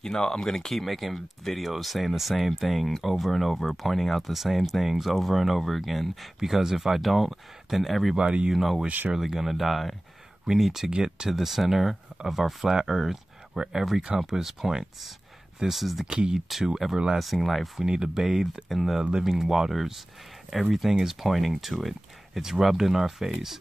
You know, I'm going to keep making videos saying the same thing over and over, pointing out the same things over and over again, because if I don't, then everybody you know is surely going to die. We need to get to the center of our flat earth where every compass points. This is the key to everlasting life. We need to bathe in the living waters. Everything is pointing to it. It's rubbed in our face.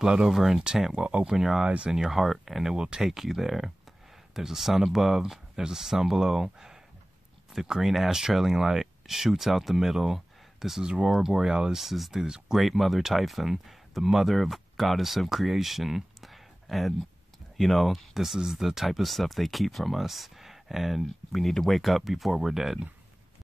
Blood over intent will open your eyes and your heart, and it will take you there. There's a sun above, there's a sun below. The green ash trailing light shoots out the middle. This is Aurora Borealis, this is the great mother Typhon, the mother of goddess of creation. And, you know, this is the type of stuff they keep from us. And we need to wake up before we're dead.